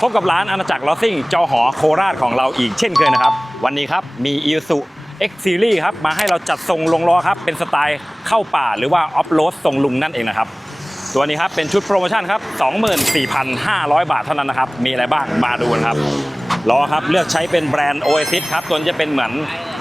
พบกับร้านอาณาจักรลอซิ่งจอหอโคราชของเราอีกเช่นเคยนะครับ วันนี้ครับมี i s u X Series ครับมาให้เราจัดทรงลงล้อครับ เป็นสไตล์เข้าป่าหรือว่าออฟโรดทรงลุงนั่นเองนะครับ ตัวนี้ครับเป็นชุดโปรโมชั่นครับ 24,500 บาทเท่านั้นนะครับ มีอะไรบ้างมาดูกันครับล้อครับเลือกใช้เป็นแบรนด์ Oasis ครับ ตัวนี้จะเป็นเหมือน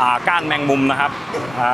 อ่าก้านแมงมุมนะครับอ่า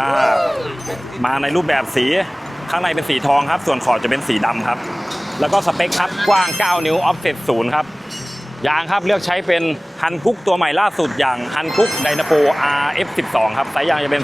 มาในรูปแบบสีข้างในเป็นสีทองครับ ส่วนขอบจะเป็นสีดำครับ แล้วก็สเปคครับกว้าง 9 นิ้วออฟเซ็ตศูนย์ครับ ยางครับเลือกใช้เป็นฮันคุกตัวใหม่ล่าสุดอย่างฮันคุกไดนาโป RF12 ครับสายยางจะเป็น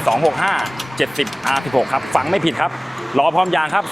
265 70 R16 ครับฝังไม่ผิดครับล้อพร้อมยางครับ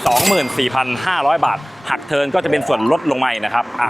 24,500 บาท หักเทินก็จะเป็นส่วนลดลงมาอีกนะครับอะ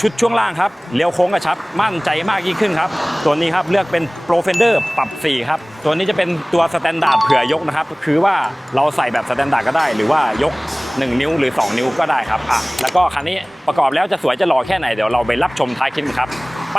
ชุดช่วงล่างครับเลี้ยวโค้งกระชับมั่นใจมากยิ่งขึ้นครับ ตัวนี้ครับเลือกเป็นโปรเฟนเดอร์ปรับ4ครับตัวนี้จะเป็นตัวสแตนดาร์ดเผื่อยกนะครับคือว่าเราใส่แบบสแตนดาร์ดก็ได้ หรือว่ายก 1 นิ้วหรือ 2 นิ้วก็ได้ครับอะแล้วก็คันนี้ประกอบแล้วจะสวยจะหล่อแค่ไหนเดี๋ยวเราไปรับชมท้ายคลิปครับ ไป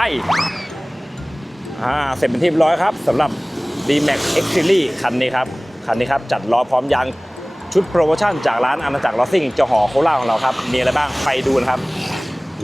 อ่าเสร็จเป็นที่เรียบร้อยครับสำหรับ D-Max X Series คันนี้ครับคันนี้ครับจัดล้อพร้อมยางชุดโปรโมชั่นจากร้านอาณาจักรลอสซิ่งเจ้าหอโคราชของเราครับมีอะไรบ้างไปดูนะครับ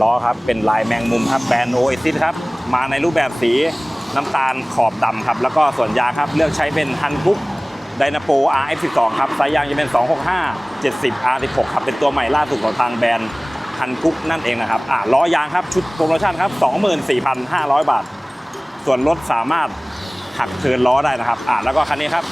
ล้อครับ เป็นลายแมงมุมครับแบรนด์โอเอซิสครับ มาในรูปแบบสีน้ำตาลขอบดำครับ แล้วก็ส่วนยางครับ เลือกใช้เป็นฮันกุ๊กไดนาโป RF12 ครับสายยางจะเป็น 265 70 R16 ครับ เป็นตัวใหม่ล่าสุดของทางแบรนด์ฮันกุ๊กนั่นเองนะครับอ่าล้อยางครับ ชุดโปรโมชั่นครับ 24,500 บาท ส่วนรถสามารถหักเทินล้อได้นะครับอ่าแล้วก็คันนี้ครับ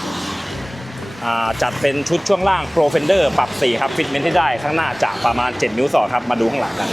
อ่าจัดเป็นชุดช่วงล่าง Pro Fender ปรับสีครับ ฟิตเมนที่ได้ข้างหน้าจะประมาณ 7 นิ้วสอดครับ มาดูข้างหลังกัน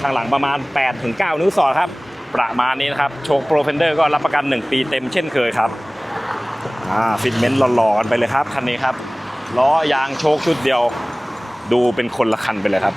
ข้างหลังประมาณ8ถึง9นิ้วสอดครับ ประมาณนี้นะครับ โชค Pro Fender ก็รับประกัน 1 ปีเต็มเช่นเคยครับอ่าฟิตเมนต์หล่อๆกันไปเลยครับคันนี้ครับล้อยางโชคชุดเดียว ดูเป็นคนละคันไปเลยครับ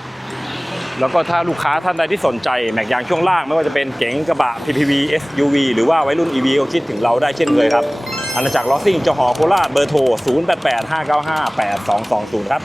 แล้วก็ถ้าลูกค้าท่านใดที่สนใจ แม็กยางช่วงล่างไม่ว่าจะเป็นเก๋งกระบะ PPV SUV หรือว่าวัยรุ่น EV ก็คิดถึงเราได้เช่นเคยครับอาณาจักรลอสซิ่งจหอโคราชเบอร์โทร 0885958220 ครับ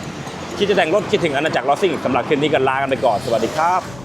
คิดจะแต่งรถคิดถึงอาณาจักรลอสซิ่งสำหรับคืนนี้กันลากันไปก่อน สวัสดีครับ